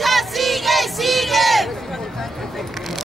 Jesse!